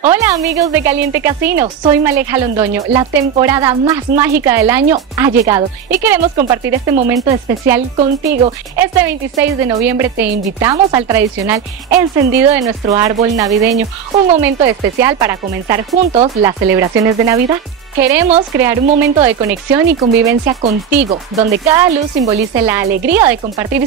Hola amigos de Caliente Casino, soy Maleja Londoño. La temporada más mágica del año ha llegado y queremos compartir este momento especial contigo. Este 26 de noviembre te invitamos al tradicional encendido de nuestro árbol navideño, un momento especial para comenzar juntos las celebraciones de Navidad. Queremos crear un momento de conexión y convivencia contigo, donde cada luz simbolice la alegría de compartir y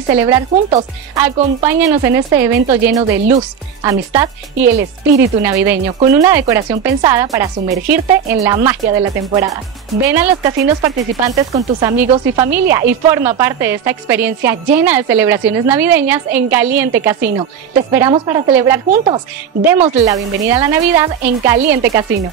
celebrar juntos. Acompáñanos en este evento lleno de luz, amistad y el espíritu navideño, con una decoración pensada para sumergirte en la magia de la temporada. Ven a los casinos participantes con tus amigos y familia y forma parte de esta experiencia llena de celebraciones navideñas en Caliente Casino. Te esperamos para celebrar juntos. Démosle la bienvenida a la Navidad en Caliente Casino.